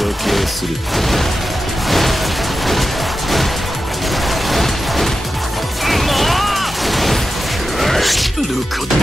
ルカットは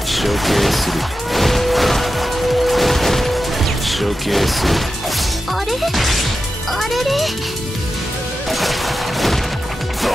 処刑する。処刑する。あれあれれ。そ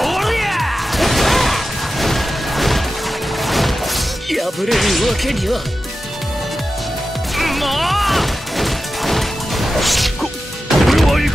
りゃ破れるわけには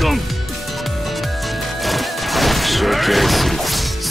処刑する。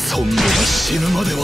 孫悟が死ぬまでは。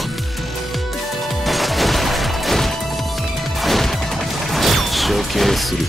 処刑する。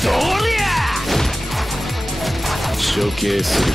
そりゃ！処刑する。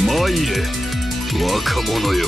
参れ若者よ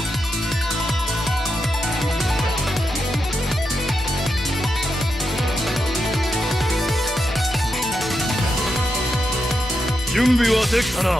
準備はできたな。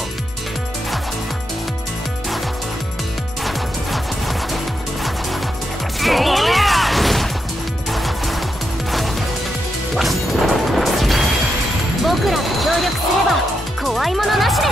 僕らが協力すれば怖いものなしです。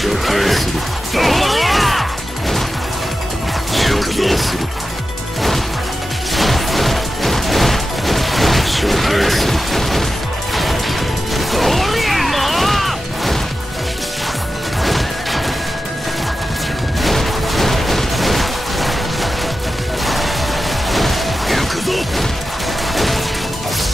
処刑する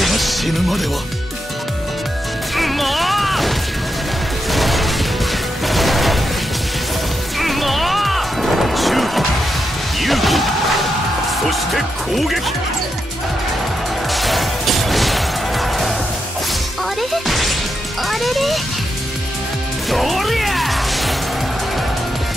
が死ぬまでは。まあまあ忠義勇気そして攻撃あれあれれそりゃ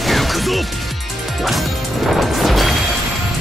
行くぞ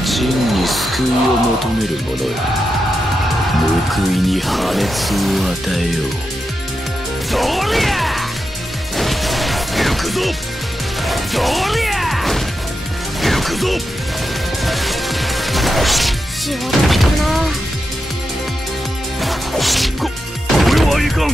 真に救いを求める者よ報いに破滅を与えよう。そりゃ!行くぞ!そりゃ!行くぞ!潮時かな。ここれはいかん。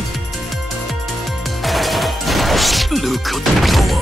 ルカットは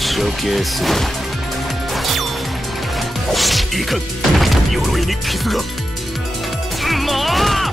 処刑する。いかん鎧に傷がまあ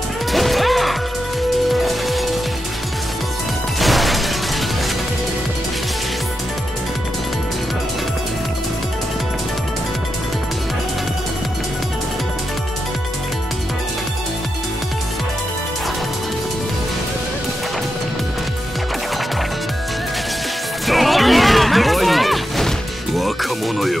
若者よ。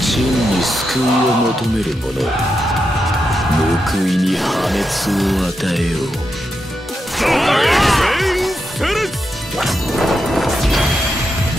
真に救いを求める者よ報いに破滅を与えよう。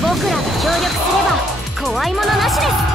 僕らが協力すれば怖いものなしです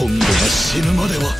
孫悟が死ぬまでは。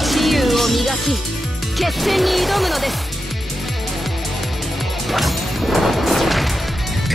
自由を磨き決戦に挑むのです。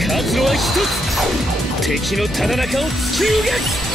勝つのは一つ。敵のただ中を突き動かす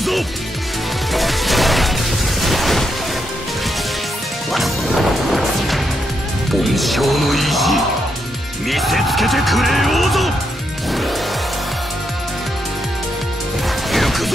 行くぞ。盆章の意地見せつけてくれようぞ。行くぞ。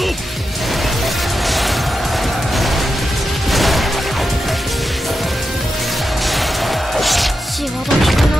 潮時かな。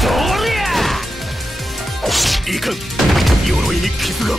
そりゃ。いかん鎧に傷が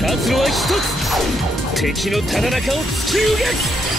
勝つのは一つ敵のただ中を突き動かす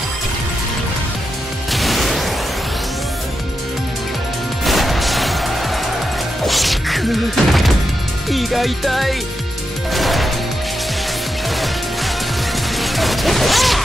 胃が痛い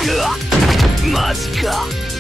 うわマジか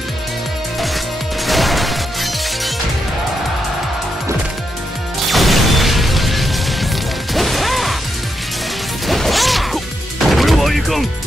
これはいかん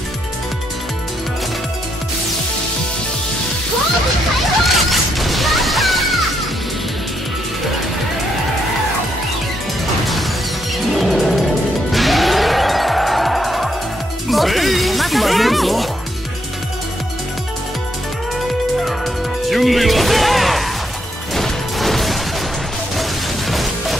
僕にお任せあれ準備は。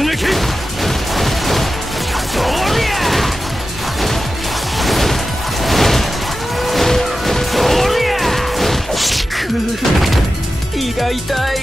そりゃそりゃ胃が痛い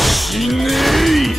死ね。え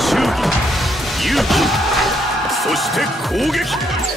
忠義勇気。そして攻撃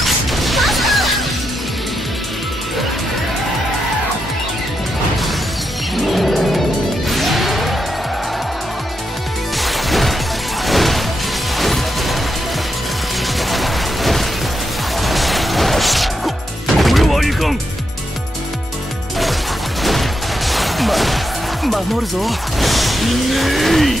ぞ。死ねえ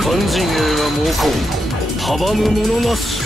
肝心鋭が猛攻。阻む者なし。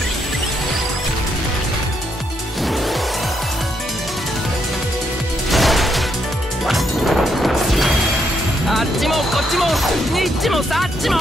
あっちもこっちもニッチもサッチも。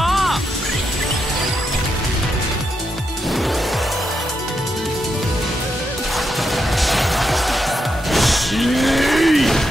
死ね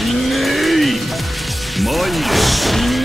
死ねえマイ死ね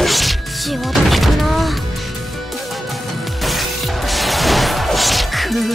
え仕事聞くな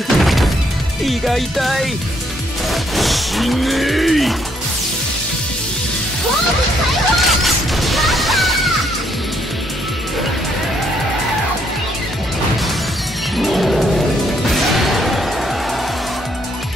く胃が痛い死ねえー解放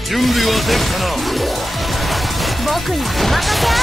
準備はできたな僕にお任せあ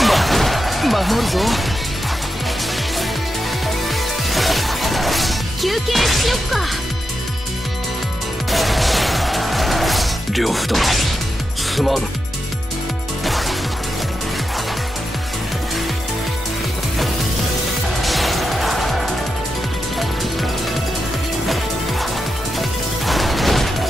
れ守るぞ。休憩しよっか。両夫だすまぬ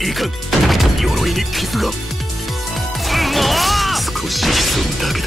いかん鎧に傷が。少し潜むだけだ。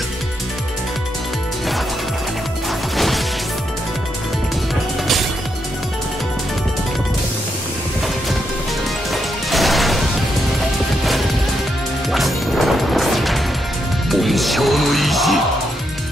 盆章の意地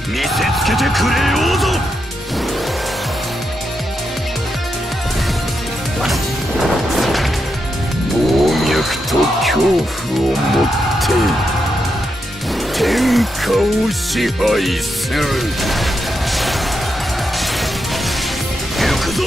見せつけてくれようぞ。暴脈と恐怖をもって。天下を支配する。行くぞ。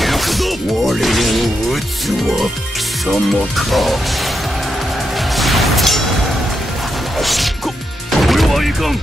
行くぞ。我を討つは貴様か。ここれはいかん。行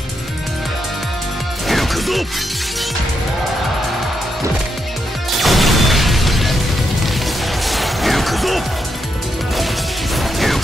くぞ。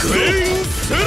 行くぞ全員セレ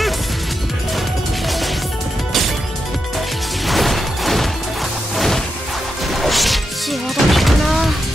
潮時かな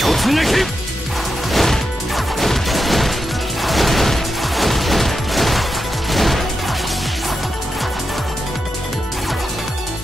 突撃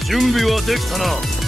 準備はできたな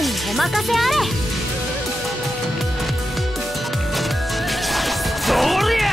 僕にお任せあれ。そりゃ！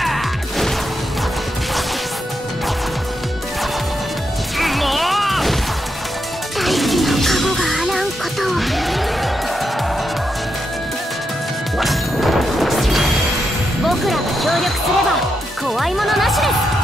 も大気のカゴがあらんことを。僕らが協力すれば怖いものなしです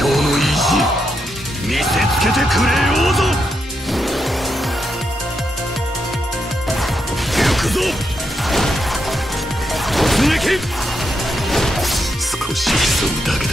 盆章の意地見せつけてくれようぞ。行くぞ。突撃。少し潜むだけだ。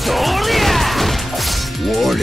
そりゃ。我を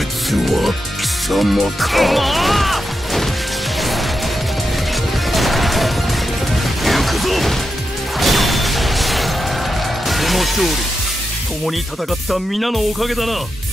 討つは貴様か。行くぞ。この勝利。共に戦った皆のおかげだな。